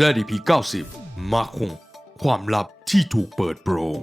ZDP 90 มาคง ความลับที่ถูกเปิดโปรง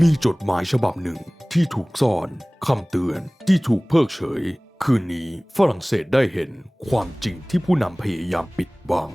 มีจดหมายฉบับหนึ่งที่ถูกซ่อนคำเตือนที่ถูกเพิกเฉย คืนนี้ฝรั่งเศสได้เห็นความจริงที่ผู้นำพยายามปิดบัง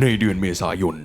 ในเดือนเมษายน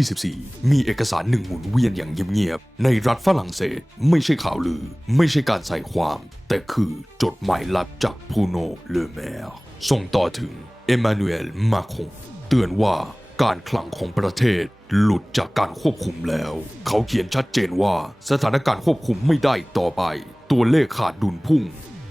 2024 มีเอกสารหนึ่งหมุนเวียนอย่างเงียบๆในรัฐฝรั่งเศสไม่ใช่ข่าวลือ ไม่ใช่การใส่ความ แต่คือจดหมายลับจากพูโนเลอแมร์ส่งต่อถึงเอมมานูเอลมาคงเตือนว่า การคลังของประเทศ หลุดจากการควบคุมแล้ว เขาเขียนชัดเจนว่าสถานการณ์ควบคุมไม่ได้ต่อไป ตัวเลขขาดดุลพุ่ง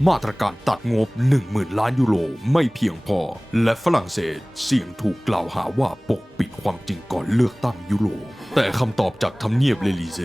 มาตรการตัดงบ 10,000 ล้านยูโรไม่เพียงพอ และฝรั่งเศสเสี่ยงถูกกล่าวหาว่าปกปิดความจริงก่อนเลือกตั้งยุโรแต่คำตอบจากทำเนียบเลลีเซ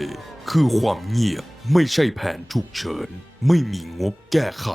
คือความเงียบไม่ใช่แผนฉุกเฉิน ไม่มีงบแก้ไข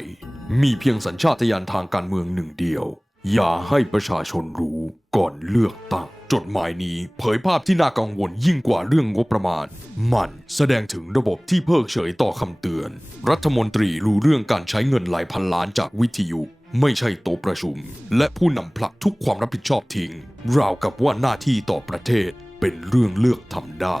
มีเพียงสัญชาตญาณทางการเมืองหนึ่งเดียว อย่าให้ประชาชนรู้ก่อนเลือกตั้ง จดหมายนี้เผยภาพที่น่ากังวลยิ่งกว่าเรื่องงบประมาณ มันแสดงถึงระบบที่เพิกเฉยต่อคำเตือน รัฐมนตรีรู้เรื่องการใช้เงินหลายพันล้านจากวิทยุไม่ใช่โต๊ะประชุม และผู้นำผลักทุกความรับผิดชอบทิ้ง ราวกับว่าหน้าที่ต่อประเทศเป็นเรื่องเลือกทำได้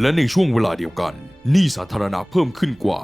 และในช่วงเวลาเดียวกัน หนี้สาธารณะเพิ่มขึ้นกว่า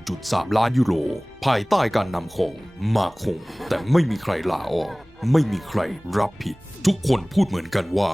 1.3 ล้านยูโร ภายใต้การนำของมาคง แต่ไม่มีใครลาออก ไม่มีใครรับผิด ทุกคนพูดเหมือนกันว่า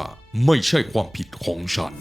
ไม่ใช่ความผิดของฉัน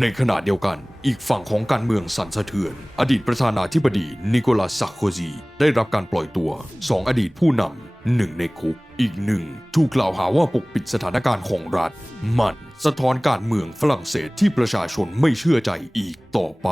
ในขณะเดียวกัน อีกฝั่งของการเมืองสั่นสะเทือน อดีตประธานาธิบดีนิโคลัสซาโคซีได้รับการปล่อยตัวสองอดีตผู้นำ หนึ่งในคุก อีกหนึ่งถูกกล่าวหาว่าปกปิดสถานการณ์ของรัฐ มันสะท้อนการเมืองฝรั่งเศสที่ประชาชนไม่เชื่อใจอีกต่อไป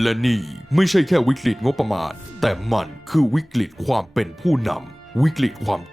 และนี่ไม่ใช่แค่วิกฤตงบประมาณ แต่มันคือวิกฤตความเป็นผู้นำวิกฤตความจริง